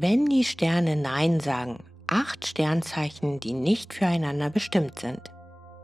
Wenn die Sterne Nein sagen, acht Sternzeichen, die nicht füreinander bestimmt sind.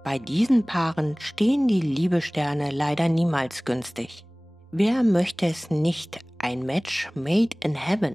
Bei diesen Paaren stehen die Liebesterne leider niemals günstig. Wer möchte es nicht, ein Match made in heaven?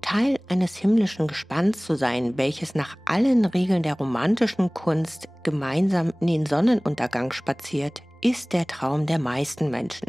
Teil eines himmlischen Gespanns zu sein, welches nach allen Regeln der romantischen Kunst gemeinsam in den Sonnenuntergang spaziert, ist der Traum der meisten Menschen.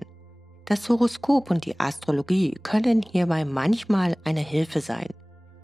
Das Horoskop und die Astrologie können hierbei manchmal eine Hilfe sein.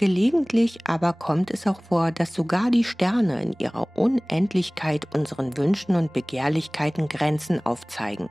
Gelegentlich aber kommt es auch vor, dass sogar die Sterne in ihrer Unendlichkeit unseren Wünschen und Begehrlichkeiten Grenzen aufzeigen.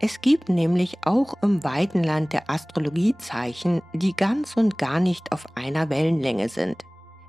Es gibt nämlich auch im weiten Land der Astrologie Zeichen, die ganz und gar nicht auf einer Wellenlänge sind.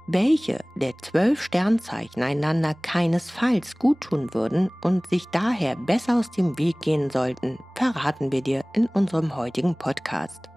Welche der zwölf Sternzeichen einander keinesfalls guttun würden und sich daher besser aus dem Weg gehen sollten, verraten wir dir in unserem heutigen Podcast.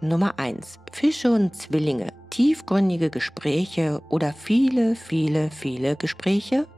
Nummer 1. Fische und Zwillinge. Tiefgründige Gespräche oder viele, viele, viele Gespräche?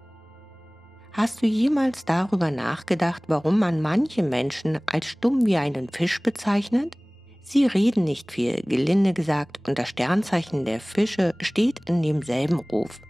Hast du jemals darüber nachgedacht, warum man manche Menschen als stumm wie einen Fisch bezeichnet? Sie reden nicht viel, gelinde gesagt, und das Sternzeichen der Fische steht in demselben Ruf.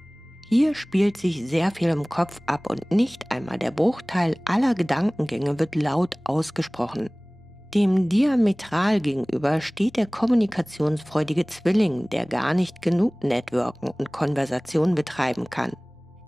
Hier spielt sich sehr viel im Kopf ab und nicht einmal der Bruchteil aller Gedankengänge wird laut ausgesprochen. Dem diametral gegenüber steht der kommunikationsfreudige Zwilling, der gar nicht genug Networken und Konversation betreiben kann.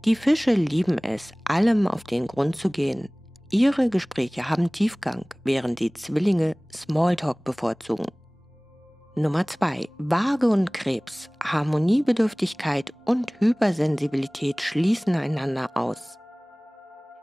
Die Fische lieben es, allem auf den Grund zu gehen. Ihre Gespräche haben Tiefgang, während die Zwillinge Smalltalk bevorzugen. Nummer 2. Waage und Krebs, Harmoniebedürftigkeit und Hypersensibilität schließen einander aus.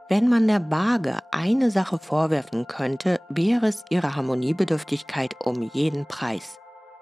Wenn man der Waage eine Sache vorwerfen könnte, wäre es ihre Harmoniebedürftigkeit um jeden Preis.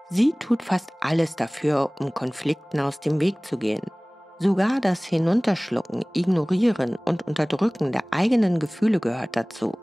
Sie tut fast alles dafür, um Konflikten aus dem Weg zu gehen. Sogar das Hinunterschlucken, Ignorieren und Unterdrücken der eigenen Gefühle gehört dazu.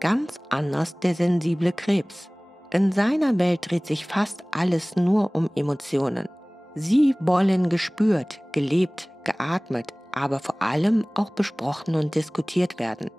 Ganz anders der sensible Krebs. In seiner Welt dreht sich fast alles nur um Emotionen. Sie wollen gespürt, gelebt, geatmet, aber vor allem auch besprochen und diskutiert werden.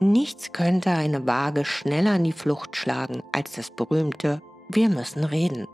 Nichts könnte eine Waage schneller in die Flucht schlagen als das berühmte Wir müssen reden.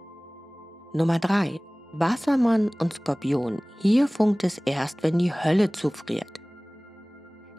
Nummer 3. Wassermann und Skorpion. Hier funkt es erst, wenn die Hölle zufriert.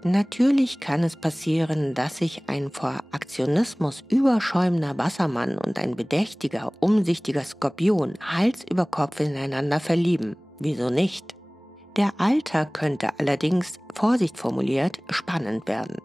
Natürlich kann es passieren, dass sich ein vor Aktionismus überschäumender Wassermann und ein bedächtiger, umsichtiger Skorpion Hals über Kopf ineinander verlieben. Wieso nicht? Der Alltag könnte allerdings, Vorsicht formuliert, spannend werden.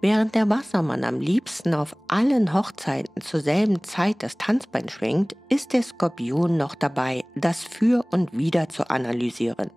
Während der Wassermann am liebsten auf allen Hochzeiten zur selben Zeit das Tanzbein schwingt, ist der Skorpion noch dabei, das Für und Wider zu analysieren.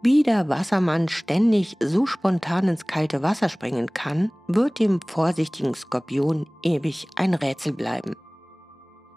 Wie der Wassermann ständig so spontan ins kalte Wasser springen kann, wird dem vorsichtigen Skorpion ewig ein Rätsel bleiben.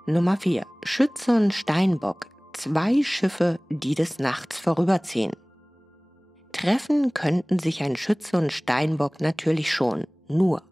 Nummer 4. Schütze und Steinbock. Zwei Schiffe, die des Nachts vorüberziehen. Treffen könnten sich ein Schütze und Steinbock natürlich schon, nur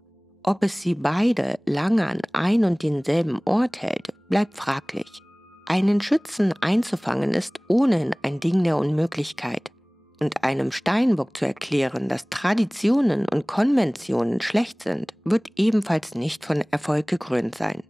ob es sie beide lange an ein und denselben Ort hält, bleibt fraglich. Einen Schützen einzufangen ist ohnehin ein Ding der Unmöglichkeit. Und einem Steinbock zu erklären, dass Traditionen und Konventionen schlecht sind, wird ebenfalls nicht von Erfolg gekrönt sein.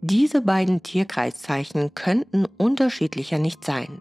Diese beiden Tierkreiszeichen könnten unterschiedlicher nicht sein.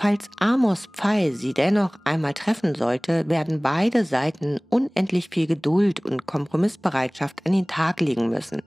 Falls Amos Pfeil sie dennoch einmal treffen sollte, werden beide Seiten unendlich viel Geduld und Kompromissbereitschaft an den Tag legen müssen.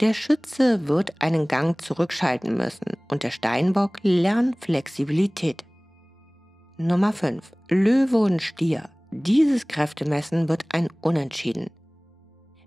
Der Schütze wird einen Gang zurückschalten müssen und der Steinbock lernt Flexibilität. Nummer 5. Löwe und Stier. Dieses Kräftemessen wird ein Unentschieden.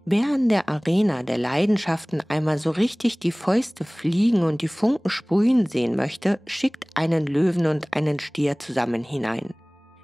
Wer in der Arena der Leidenschaften einmal so richtig die Fäuste fliegen und die Funken sprühen sehen möchte, schickt einen Löwen und einen Stier zusammen hinein.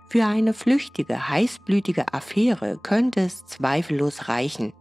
Für eine flüchtige, heißblütige Affäre könnte es zweifellos reichen.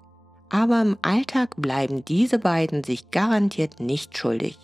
Aber im Alltag bleiben diese beiden sich garantiert nicht schuldig.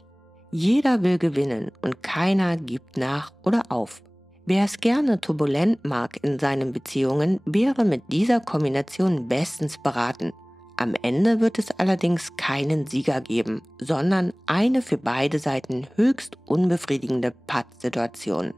Jeder will gewinnen und keiner gibt nach oder auf. Wer es gerne turbulent mag in seinen Beziehungen, wäre mit dieser Kombination bestens beraten. Am Ende wird es allerdings keinen Sieger geben, sondern eine für beide Seiten höchst unbefriedigende Pattsituation.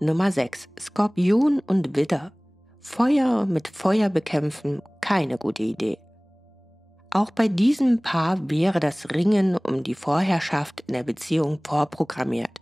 Nummer 6. Skorpion und Widder. Feuer mit Feuer bekämpfen, keine gute Idee. Auch bei diesem Paar wäre das Ringen um die Vorherrschaft in der Beziehung vorprogrammiert.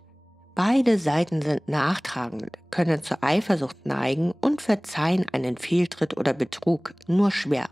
Beide Seiten sind nachtragend, können zur Eifersucht neigen und verzeihen einen Fehltritt oder Betrug nur schwer.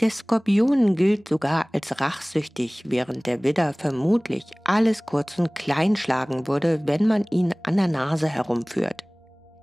Der Skorpion gilt sogar als rachsüchtig, während der Widder vermutlich alles kurz und klein schlagen würde, wenn man ihn an der Nase herumführt.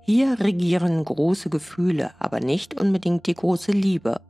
Hier regieren große Gefühle, aber nicht unbedingt die große Liebe.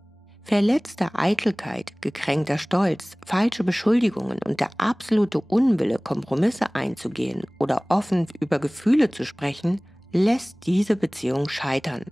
Verletzte Eitelkeit, gekränkter Stolz, falsche Beschuldigungen und der absolute Unwille, Kompromisse einzugehen oder offen über Gefühle zu sprechen, lässt diese Beziehung scheitern.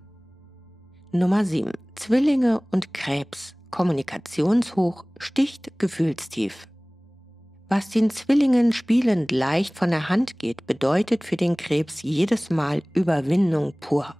Nummer 7. Zwillinge und Krebs. Kommunikationshoch sticht gefühlstief. Was den Zwillingen spielend leicht von der Hand geht, bedeutet für den Krebs jedes Mal Überwindung pur.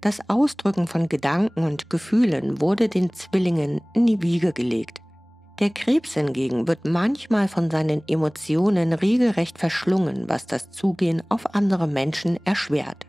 Das Ausdrücken von Gedanken und Gefühlen wurde den Zwillingen in die Wiege gelegt. Der Krebs hingegen wird manchmal von seinen Emotionen regelrecht verschlungen, was das Zugehen auf andere Menschen erschwert.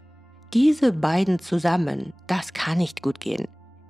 Diese beiden zusammen, das kann nicht gut gehen.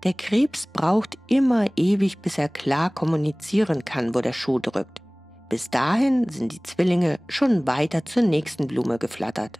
Der Krebs braucht immer ewig, bis er klar kommunizieren kann, wo der Schuh drückt. Bis dahin sind die Zwillinge schon weiter zur nächsten Blume geflattert.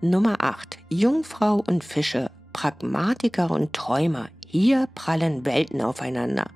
Nummer 8. Jungfrau und Fische, Pragmatiker und Träumer. Hier prallen Welten aufeinander.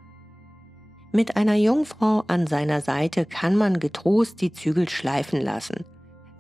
Mit einer Jungfrau an seiner Seite kann man getrost die Zügel schleifen lassen.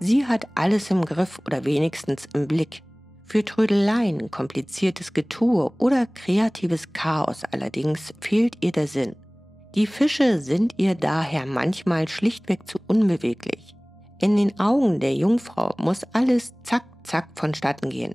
Sie hat alles im Griff oder wenigstens im Blick. Für Trödeleien, kompliziertes Getue oder kreatives Chaos allerdings fehlt ihr der Sinn. Die Fische sind ihr daher manchmal schlichtweg zu unbeweglich. In den Augen der Jungfrau muss alles zack, zack vonstatten gehen.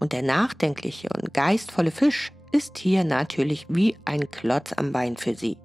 Und der nachdenkliche und geistvolle Fisch ist hier natürlich wie ein Klotz am Bein für sie.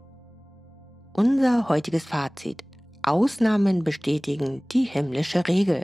Unser heutiges Fazit. Ausnahmen bestätigen die himmlische Regel.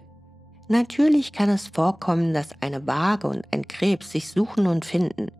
Natürlich kann es vorkommen, dass eine Waage und ein Krebs sich suchen und finden.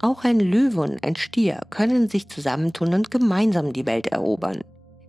Auch ein Löwe und ein Stier können sich zusammentun und gemeinsam die Welt erobern.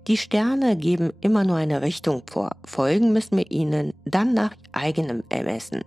Die Sterne geben immer nur eine Richtung vor, folgen müssen wir ihnen dann nach eigenem Ermessen.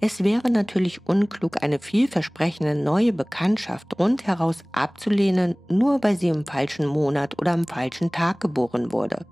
Es wäre natürlich unklug, eine vielversprechende neue Bekanntschaft rundheraus abzulehnen, nur weil sie im falschen Monat oder am falschen Tag geboren wurde.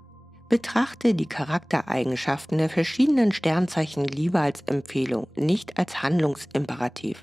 Betrachte die Charaktereigenschaften der verschiedenen Sternzeichen lieber als Empfehlung, nicht als Handlungsimperativ.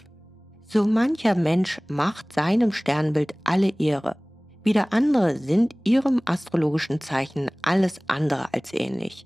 So mancher Mensch macht seinem Sternbild alle Ehre. Wieder andere sind ihrem astrologischen Zeichen alles andere als ähnlich.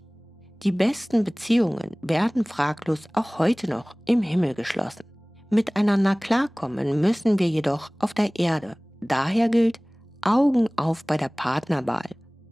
Die besten Beziehungen werden fraglos auch heute noch im Himmel geschlossen. Miteinander klarkommen müssen wir jedoch auf der Erde. Daher gilt Augen auf bei der Partnerwahl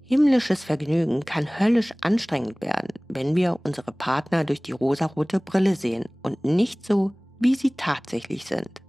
Himmlisches Vergnügen kann höllisch anstrengend werden, wenn wir unsere Partner durch die rosarote Brille sehen und nicht so, wie sie tatsächlich sind.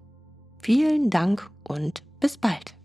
Vielen Dank und bis bald.